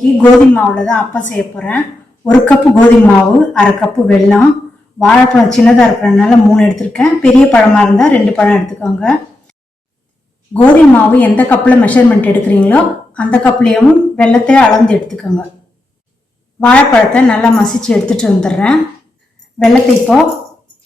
இன்னைக்கு கோதுமை மாவில் தான் அப்பம் செய்ய போகிறேன் ஒரு கப்பு கோதுமை மாவு அரை கப்பு வெல்லம். வாழைப்பழம் சின்னதாக இருக்கிறதுனால மூணு எடுத்திருக்கேன். பெரிய பழமாக இருந்தால் ரெண்டு பழம் எடுத்துக்கோங்க. கோதுமை மாவு எந்த கப்பில் மெஷர்மெண்ட் எடுக்கிறீங்களோ அந்த கப்லேயும் வெள்ளத்தை அளந்து எடுத்துக்கோங்க. வாழைப்பழத்தை நல்லா மசிச்சு எடுத்துகிட்டு வந்துடுறேன். வெள்ளத்தை இப்போ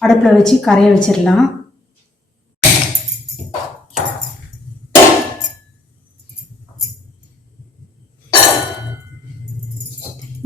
அடுப்பில் வச்சு கரைய வச்சிடலாம்.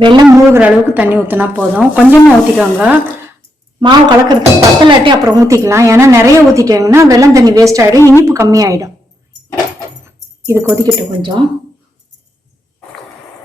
வெள்ளம் மூழ்கிற அளவுக்கு தண்ணி ஊற்றினா போதும். கொஞ்சமாக ஊற்றிக்கோங்க மாவு கலக்கிறதுக்கு பத்தலாட்டி அப்புறம் ஊற்றிக்கலாம் ஏன்னா நிறைய ஊற்றிட்டீங்கன்னா வெள்ளம் தண்ணி வேஸ்ட் ஆகிடும் இனிப்பு கம்மியாயிடும். இது கொதிக்கட்டும் கொஞ்சம்.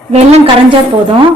வெள்ளம் கரைஞ்சா போதும்.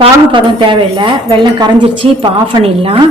பாகு பதம் தேவையில்லை. வெள்ளம் கரைஞ்சிருச்சு இப்போ ஆஃப் பண்ணிடலாம்.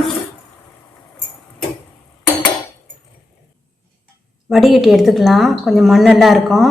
வடிகட்டி எடுத்துக்கலாம். கொஞ்சம் மண்ணெல்லாம் இருக்கும்.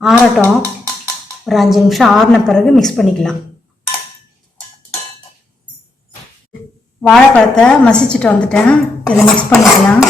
ஆறட்டும். ஒரு அஞ்சு நிமிஷம் ஆறின பிறகு மிக்ஸ் பண்ணிக்கலாம். வாழைப்பழத்தை மசிச்சுட்டு வந்துட்டேன். இதை மிக்ஸ் பண்ணிக்கலாம்.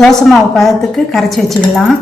தோசை மாவு பதத்துக்கு கரைச்சி வச்சுக்கலாம்.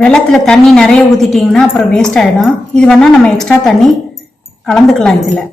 வெள்ளத்தில் தண்ணி நிறைய ஊற்றிட்டிங்கன்னா அப்புறம் வேஸ்ட் ஆகிடும் இது வேணால் நம்ம எக்ஸ்ட்ரா தண்ணி கலந்துக்கலாம் இதில்.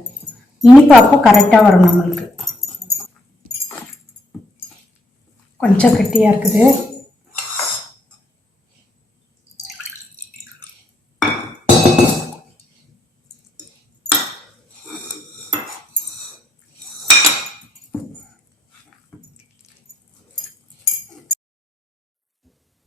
இனிப்பு அப்போ கரெக்டாக வரும் நம்மளுக்கு. கொஞ்சம் கெட்டியாக இருக்குது.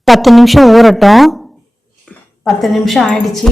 பத்து நிமிஷம் ஊறட்டும். பத்து நிமிஷம் ஆயிடுச்சு.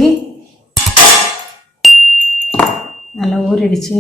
நல்லா ஊறிடுச்சு.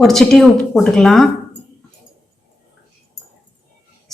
ஒரு சிட்டி உப்பு போட்டுக்கலாம்.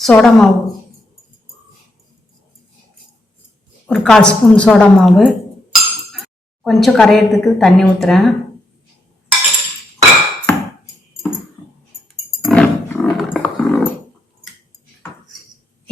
சோடா மாவு. ஒரு கால் ஸ்பூன் சோடா மாவு. கொஞ்சம் கரையிறதுக்கு தண்ணி ஊற்றுறேன்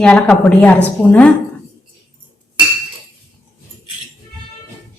ஏலக்காய் பொடி அரை ஸ்பூனு.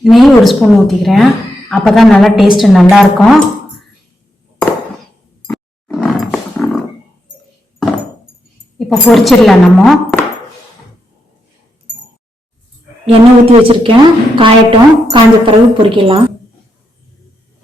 நெய் ஒரு ஸ்பூன் ஊற்றிக்கிறேன் அப்போ தான் நல்லா டேஸ்ட்டு நல்லாயிருக்கும். இப்போ பொரிச்சிடலாம் நம்ம. எண்ணெய் ஊற்றி வச்சுருக்கேன். காயட்டும். காஞ்ச பிறகு பொரிக்கலாம்.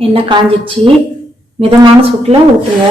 எண்ணெய் காஞ்சிடுச்சு மிதமான சுட்டில் ஊற்றுங்க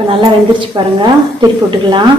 இப்போ நல்லா வெந்துருச்சு பாருங்க. திருப்பி விட்டுக்கலாம்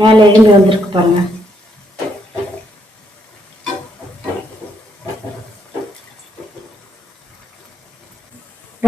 மேலே எழுந்து வந்திருக்கு பாருங்க.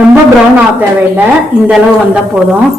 ரொம்ப ப்ரௌன் ஆக தேவையில்லை. இந்த அளவு வந்தால் போதும்.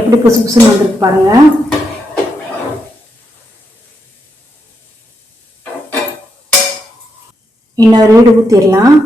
எப்படி புசு புசுன்னு வந்திருக்கு பாருங்க. இன்னொரு வீடு ஊற்றிடலாம்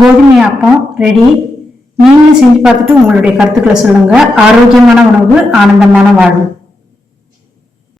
கோதுமை அப்பம் ரெடி நீங்களும் செஞ்சு பார்த்துட்டு உங்களுடைய கருத்துக்களை சொல்லுங்க. ஆரோக்கியமான உணவு ஆனந்தமான வாழ்வு.